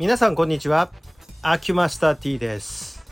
皆さんこんにちは。アキュマスター T です。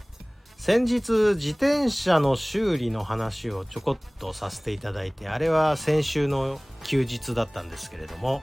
先日自転車の修理の話をちょこっとさせていただいてあれは先週の休日だったんですけれども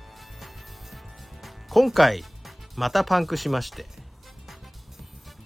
今回またパンクしまして。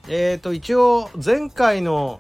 えっ、ー、と一応前回の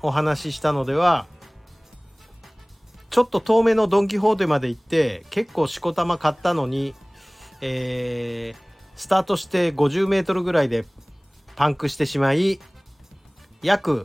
お話ししたのではちょっと遠めのドン・キホーテまで行って結構しこたま買ったのに、えー、スタートして50メートルぐらいでパンクしてしまい約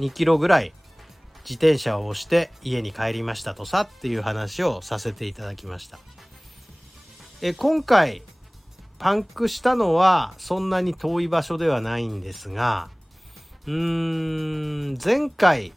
2キロぐらい自転車を押して家に帰りましたとさっていう話をさせていただきました。え今回パンクしたのはそんなに遠い場所ではないんですがうーん前回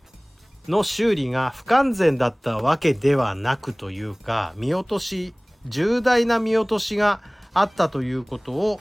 の修理が不完全だったわけではなくというか見落とし重大な見落としがあったということを、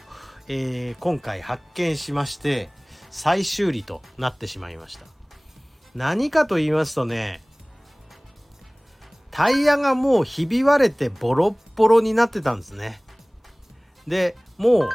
えー、今回発見しまして再修理となってしまいました。何かと言いますとねタイヤがもうひび割れてボロッボロになってたんですね。でもう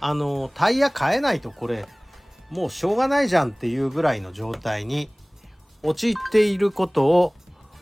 あのタイヤ変えないとこれもうしょうがないじゃんっていうぐらいの状態に陥っていることを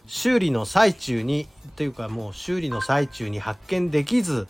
修理の最中にというかもう修理の最中に発見できず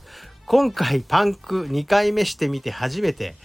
今回パンク2回目してみて初めて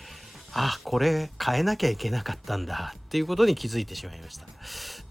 あこれ変えなきゃいけなかったんだっていうことに気づいてしまいました。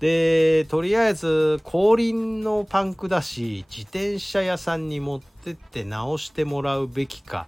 でとりあえず後輪のパンクだし自転車屋さんに持ってって直してもらうべきか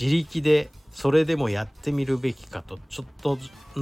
自力でそれでもやってみるべきかとちょっと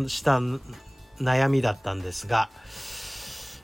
した悩みだったんですが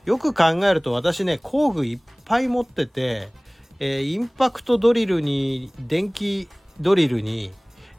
よく考えると私ね工具いっぱい持ってて、えー、インパクトドリルに電気ドリルに、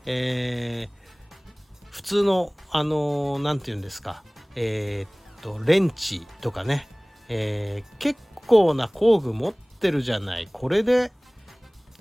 えー、普通のあの何、ー、て言うんですかえ、っとレンチとかね、え、結構な工具持ってるじゃない。これで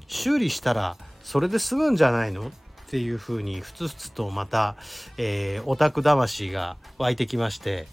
修理したらそれで済むんじゃないの？っていうふうにふつふつとまた、えー、オタク魂が湧いてきまして。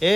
えー、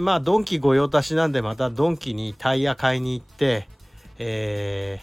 まあドンキ御用達なんでまたドンキにタイヤ買いに行って、え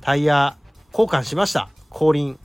ー、タイヤ交換しました。後輪。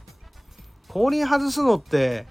後輪外すのって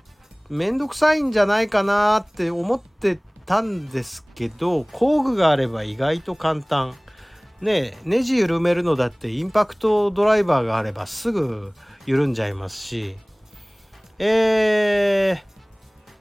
めんどくさいんじゃないかなって思ってたんですけど工具があれば意外と簡単。ねネジ緩めるのだってインパクトドライバーがあればすぐ緩んじゃいますし。えー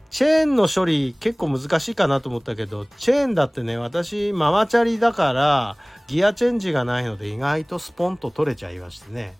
チェーンの処理結構難しいかなと思ったけどチェーンだってね私ママチャリだからギアチェンジがないので意外とスポンと取れちゃいましてね。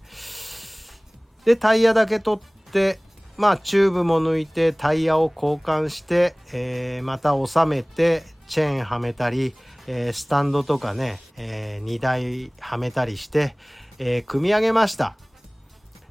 でタイヤだけ取ってまあチューブも抜いてタイヤを交換して、えー、また収めてチェーンはめたり、えー、スタンドとかね、えー、荷台はめたりして、え組み上げました。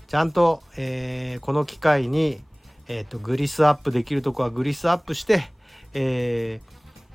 ちゃんと、えこの機会にえーと、グリスアップできるとこはグリスアップして、え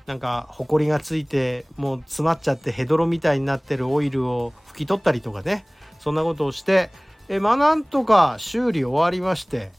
ー、なんかほこりがついてもう詰まっちゃってヘドロみたいになってるオイルを拭き取ったりとかね。そんなことをして、えー、まあなんとか修理終わりまして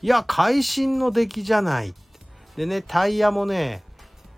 いや会心の出来じゃない。でねタイヤもね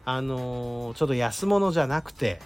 あのー、ちょっと安物じゃなくて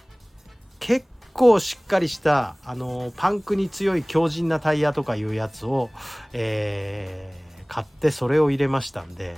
結構しっかりした、あのー、パンクに強い強靭なタイヤとかいうやつを、えー買ってそれを入れましたんで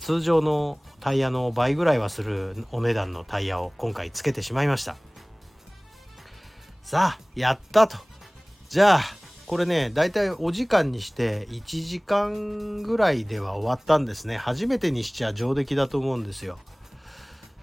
通常のタイヤの倍ぐらいはするお値段のタイヤを今回つけてしまいました。さあやったと。じゃあこれねだいたいお時間にして1時間ぐらいでは終わったんですね。初めてにしちゃ上出来だと思うんですよ。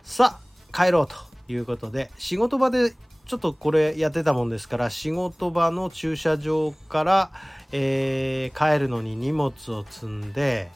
さあ帰ろうということで仕事場でちょっとこれやってたもんですから仕事場の駐車場から、えー、帰るのに荷物を積んで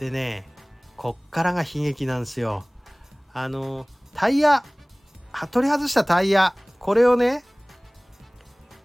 でねこっからが悲劇なんですよ。あのタイヤ取り外したタイヤこれをね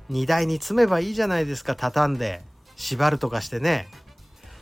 荷台に積めばいいじゃないですか畳んで縛るとかしてね。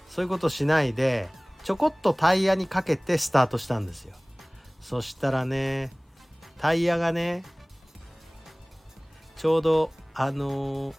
そういうことしないでちょこっとタイヤにかけてスタートしたんですよ。そしたらねタイヤがねちょうどあのー、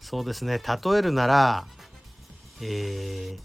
そうですね例えるならえー、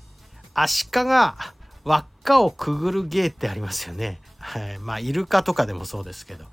アシカが輪っかをくぐる芸ってありますよね。はい、まあイルカとかでもそうですけど。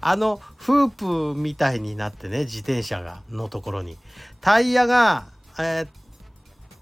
あのフープみたいになってね自転車がのところに。タイヤが、え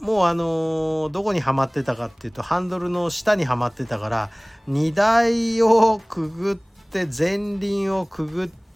ー、もうあのどこにはまってたかっていうとハンドルの下にはまってたから荷台をくぐって前輪をくぐって、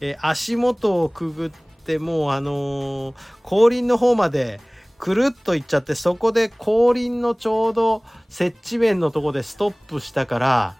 え足元をくぐってもうあの後輪の方までくるっといっちゃってそこで後輪のちょうど接地面のとこでストップしたから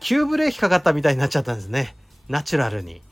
急ブレーキかかったみたいになっちゃったんですねナチュラルに。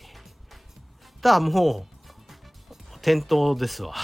だもう転倒ですわ。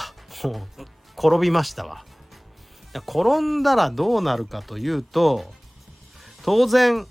もう転びましたわ。転んだらどうなるかというと当然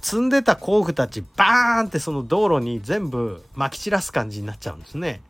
積んでた工具たちバーンってその道路に全部まき散らす感じになっちゃうんですね。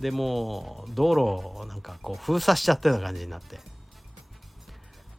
でもう道路をなんかこう封鎖しちゃったような感じになって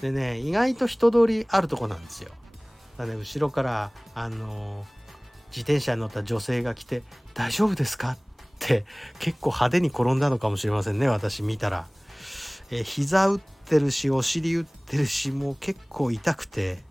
でね意外と人通りあるとこなんですよ。だね後ろからあの自転車に乗った女性が来て「大丈夫ですか?」って結構派手に転んだのかもしれませんね私見たら。え膝打ってるしお尻打ってるしもう結構痛くて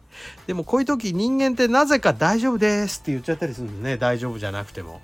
でもこういう時人間ってなぜか「大丈夫です」って言っちゃったりするんでね。大丈夫じゃなくても。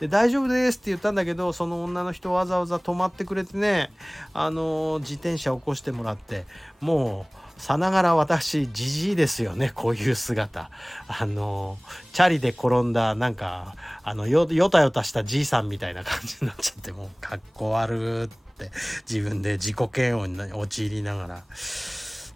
で大丈夫ですって言ったんだけどその女の人わざわざ止まってくれてねあの自転車起こしてもらってもうさながら私じじいですよね。こういう姿。あのチャリで転んだなんかあのよよたよたしたじいさんみたいな感じになっちゃってもうかっこ悪って自分で自己嫌悪に陥りながら。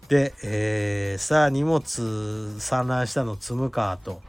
で、えー、さあ荷物散乱したの積むかと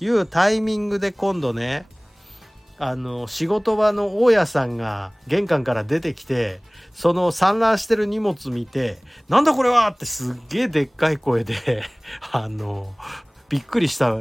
いうタイミングで今度ねあの仕事場の大家さんが玄関から出てきてその散乱してる荷物見て「なんだこれは!」ってすっげえでっかい声で あのびっくりした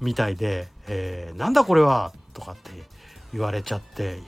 みたいで「えー、なんだこれは!」とかって言われちゃって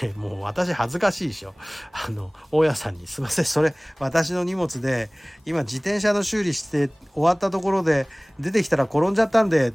でもう私恥ずかしいでしょあの大家さんに「すいませんそれ私の荷物で今自転車の修理して終わったところで出てきたら転んじゃったんで」っ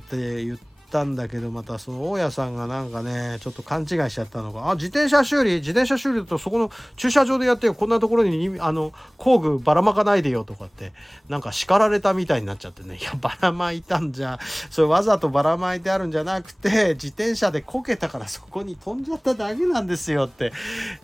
て言って。ったんだけどまたその大家さんがなんかねちょっと勘違いしちゃったのが「あ自転車修理？自転車修理だとそこの駐車場でやってよこんなところにあの工具ばらまかないでよ」とかってなんか叱られたみたいになっちゃってね「いやばらまいたんじゃ。それわざとばらまいてあるんじゃなくて自転車でこけたからそこに飛んじゃっただけなんですよ」って、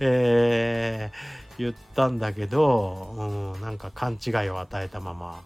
えー、言ったんだけど、うん、なんか勘違いを与えたまま。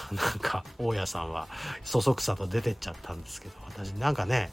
なんか大家さんはそそくさと出てっちゃったんですけど私なんかね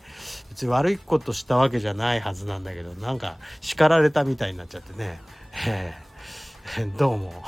別に悪いことしたわけじゃないはずなんだけどなんか叱られたみたいになっちゃってね、えー、どうも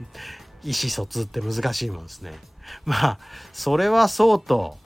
意思疎通って難しいもんですね。まあそれはそうと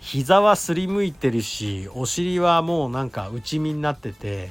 膝はすりむいてるしお尻はもうなんか内身になってて、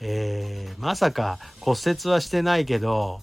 えー、まさか骨折はしてないけど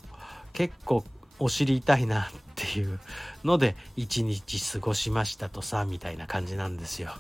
結構お尻痛いなっっていうので一日過ごしましたとさみたいな感じなんですよ。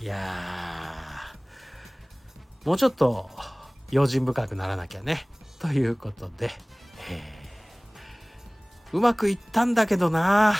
いやもうちょっと用心深くならなきゃね。ということで、え、うまくいったんだけどな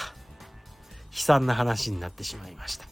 悲惨な話になってしまいました。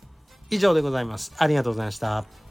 以上でございます。ありがとうございました。